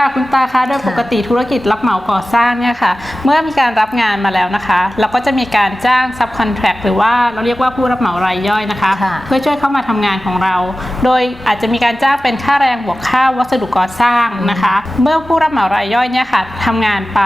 ค่ะคุณตาคะโดยค่ะปกติธุรกิจรับเหมาก่อสร้างเนี่ยค่ะ เมื่อมีการรับงานมาแล้วนะคะเราก็จะมีการจ้างซับคอนแทรคหรือว่าเราเรียกว่าผู้รับเหมารายย่อยนะคะค่ะเพื่อช่วยเข้ามาทำงานของเรา โดยอาจจะมีการจ้างเป็นค่าแรงบวกค่าวัสดุก่อสร้างนะคะ เมื่อผู้รับเหมารายย่อยเนี่ยค่ะทำงานไป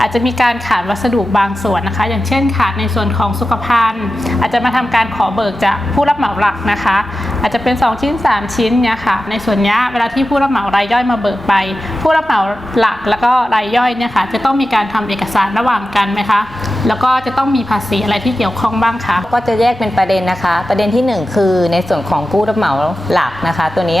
อาจจะมีการขาดวัสดุบางส่วนนะคะ อย่างเช่นขาดในส่วนของสุขภัณฑ์ อาจจะมาทำการขอเบิกจากผู้รับเหมาหลักนะคะ อาจจะเป็น 2 ชิ้น 3 ชิ้นเนี่ยค่ะในส่วนเนี้ยเวลาที่ผู้รับเหมารายย่อยมาเบิกไปผู้รับเหมาหลักแล้วก็รายย่อยเนี่ยค่ะจะต้องมีการทำเอกสารระหว่างกันไหมคะ แล้วก็จะต้องมีภาษีอะไรที่เกี่ยวข้องบ้างคะก็จะแยกเป็นประเด็นนะคะ ประเด็นที่หนึ่งคือในส่วนของผู้รับเหมาหลักนะคะ ตัวนี้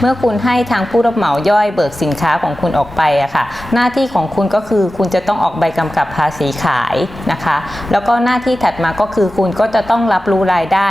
เมื่อคุณให้ทางผู้รับเหมาย่อยเบิกสินค้าของคุณออกไปอะค่ะ หน้าที่ของคุณก็คือคุณจะต้องออกใบกำกับภาษีขายนะคะ แล้วก็หน้าที่ถัดมาก็คือคุณก็จะต้องรับรู้รายได้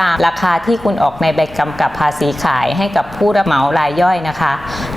ตามราคาที่คุณออกในใบกำกับภาษีขาย ให้กับผู้รับเหมารายย่อยนะคะ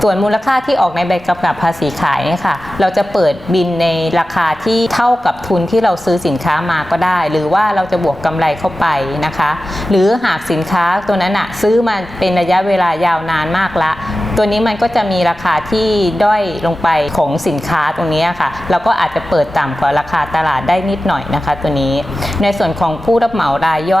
ส่วนมูลค่าที่ออกในใบกำกับภาษีขายเนี่ยค่ะ เราจะเปิดบินในราคาที่เท่ากับทุนที่เราซื้อสินค้ามาก็ได้ หรือว่าเราจะบวกกำไรเข้าไปนะคะ หรือหากสินค้าตัวนั้นอะซื้อมาเป็นระยะเวลายาวนานมากละ ตัวนี้มันก็จะมีราคาที่ด้อยลงไปของสินค้าตรงนี้ค่ะ เราก็อาจจะเปิดต่ำกว่าราคาตลาดได้นิดหน่อยนะคะ ตัวนี้ ในส่วนของผู้รับเหมารายย่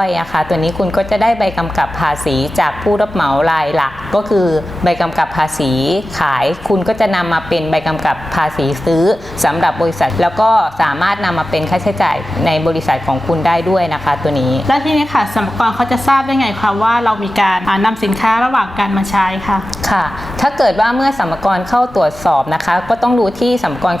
อยนะคะตัวนี้คุณก็จะได้ใบกำกับภาษีจากผู้รับเหมารายหลัก ก็คือใบกำกับภาษีขายคุณก็จะนำมาเป็นใบกำกับภาษีซื้อสำหรับบริษัท แล้วก็สามารถนำมาเป็นค่าใช้จ่ายในบริษัทของคุณได้ด้วยนะคะ ตัวนี้ และที่นี้ค่ะสมกรเขาจะทราบได้ไงคะว่าเรามีการอ่านำสินค้าระหว่างกันมาใช้ค่ะค่ะ ถ้าเกิดว่าเมื่อสัมภากระเข้าตรวจสอบนะคะ ก็ต้องดูที่สัมภากระ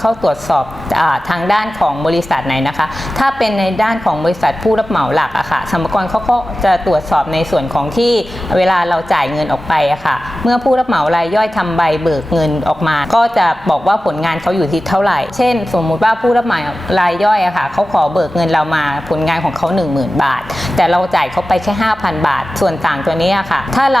เข้าตรวจสอบอาทางด้านของบริษัทไหนนะคะ ถ้าเป็นในด้านของบริษัทผู้รับเหมาหลักอะค่ะสัมภากระเขาก็จะตรวจสอบในส่วนของที่เวลาเราจ่ายเงินออกไปอะค่ะ เมื่อผู้รับเหมารายย่อยทำใบเบิกเงินออกมาก็จะบอกว่าผลงานเขาอยู่ที่เท่าไหร่ เช่น สมมุติว่าผู้รับเหมารายย่อยอะค่ะเขาขอเบิกเงินเรามาผลงานของเขา 10,000 บาท แต่เราจ่ายเขาไปแค่ 5,000 บาท ส่วนต่างตัวนี้อะค่ะ ถ้าเร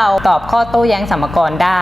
าตอบข้อโต้แย้งสมภากรได้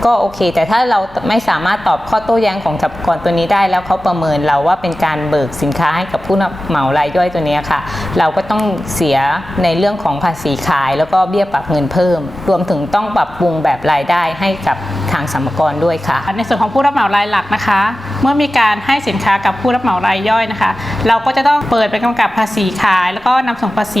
ก็โอเค แต่ถ้าเราไม่สามารถตอบข้อโต้แย้งของสัมภากรตัวนี้ได้ แล้วเขาประเมินเราว่าเป็นการเบิกสินค้าให้กับผู้รับเหมารายย่อยตัวนี้ค่ะ เราก็ต้องเสียในเรื่องของภาษีขาย แล้วก็เบี้ยปรับเงินเพิ่ม รวมถึงต้องปรับปรุงแบบรายได้ให้กับทางสัมภากรด้วยค่ะ ในส่วนของผู้รับเหมารายหลักนะคะ เมื่อมีการให้สินค้ากับผู้รับเหมารายย่อยนะคะ เราก็จะต้องเปิดไปกำกับภาษีขาย แล้วก็นำส่งภาษี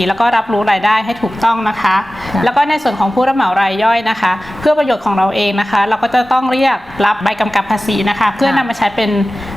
แล้วก็รับรู้รายได้ให้ถูกต้องนะคะค่ะแล้วก็ในส่วนของผู้รับเหมารายย่อยนะคะ เพื่อประโยชน์ของเราเองนะคะเราก็จะต้องเรียกรับใบกำกับภาษีนะคะ เพื่อนำมาใช้เป็น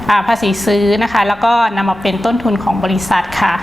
อ่าภาษีซื้อนะคะ แล้วก็นำมาเป็นต้นทุนของบริษัทค่ะ